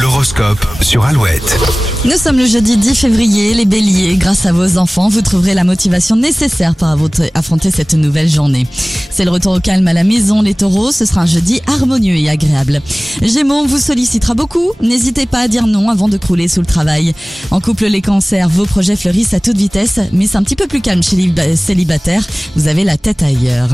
L'horoscope sur Alouette. Nous sommes le jeudi 10 février, les béliers, grâce à vos enfants, vous trouverez la motivation nécessaire pour affronter cette nouvelle journée. C'est le retour au calme à la maison, les taureaux, ce sera un jeudi harmonieux et agréable. Gémeaux, vous sollicitera beaucoup, n'hésitez pas à dire non avant de crouler sous le travail. En couple, les cancers, vos projets fleurissent à toute vitesse, mais c'est un petit peu plus calme chez les célibataires, vous avez la tête ailleurs.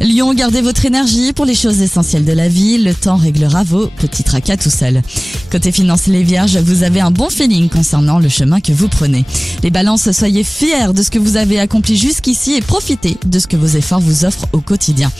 Lion, gardez votre énergie pour les choses essentielles de la vie, le temps réglera vos petits tracas tout seul. Côté finance, les vierges, vous avez un bon feeling concernant le chemin que vous prenez. Les balances, soyez fiers de ce que vous avez accompli jusqu'ici et profitez de ce que vos efforts vous offrent au quotidien.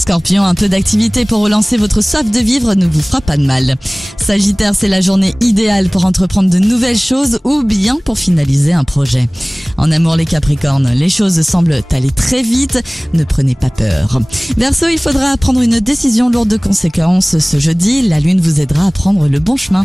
Scorpion, un peu d'activité pour relancer votre soif de vivre ne vous fera pas de mal. Sagittaire, c'est la journée idéale pour entreprendre de nouvelles choses ou bien pour finaliser un projet. En amour, les Capricornes, les choses semblent aller très vite, ne prenez pas peur. Verseau, il faudra prendre une décision lourde de conséquences ce jeudi, la lune vous aidera à prendre le bon chemin.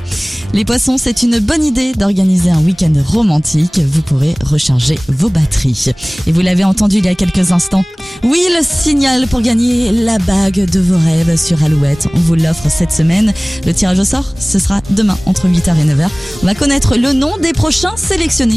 Les Poissons, c'est une bonne idée d'organiser un week-end romantique, vous pourrez recharger vos batteries. Et vous l'avez entendu il y a quelques instants, oui, le signal pour gagner la bague de vos rêves sur Alouette, on vous l'offre cette semaine. Le tirage au sort, ce sera demain entre 8h et 9h. On va connaître le nom des prochains sélectionnés.